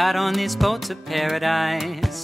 got on this boat to paradise.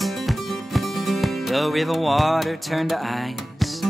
The river water turned to ice.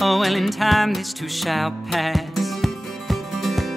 Oh, well, in time this too shall pass.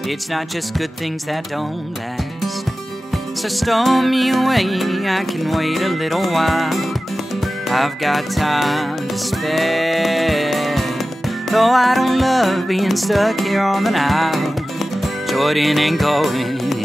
It's not just good things that don't last. So stow me away, I can wait a little while. I've got time to spare. Though I don't love being stuck here on the Nile, Jordan ain't going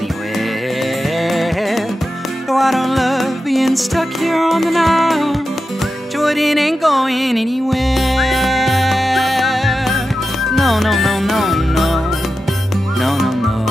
stuck here on the Nile, Jordan ain't going anywhere. No, no, no, no, no, no, no, no.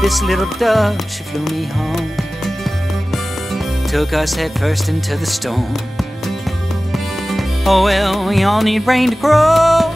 This little dove, she flew me home took us headfirst into the storm. Oh well, we all need rain to grow.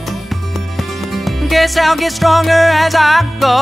Guess I'll get stronger as I go.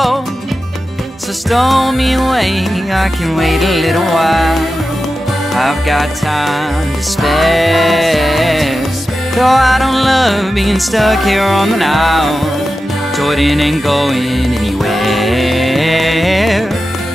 Me away, I can wait a little while. I've got time to spare. Though I don't love being stuck here on the Nile, Jordan ain't going anywhere.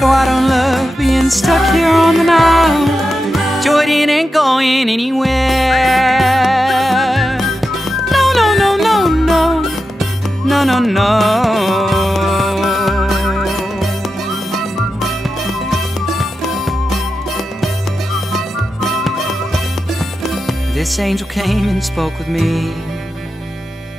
Though I don't love being stuck here on the Nile. Jordan ain't going anywhere. No, no, no, no, no, no, no, no. This angel came and spoke with me.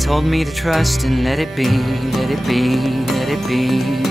Told me to trust and let it be, let it be, let it be.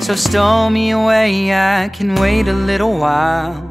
So stow me away, I can wait a little while.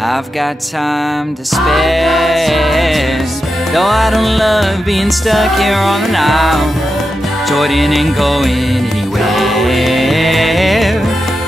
I've got time to spare. Though I don't love being stuck here on the Nile, Jordan ain't going anywhere.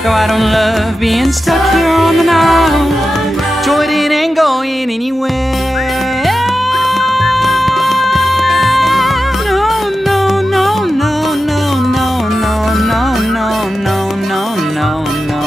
Though I don't love being stuck here on the Nile, going anywhere. No, no, no, no, no, no, no, no, no, no, no, no, no,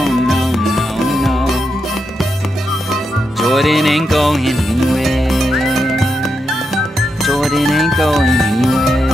no, no. Jordan ain't going anywhere. Jordan ain't going anywhere.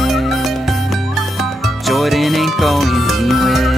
Jordan ain't going anywhere.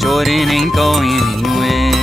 Jordan ain't going anywhere.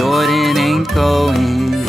Jordan ain't going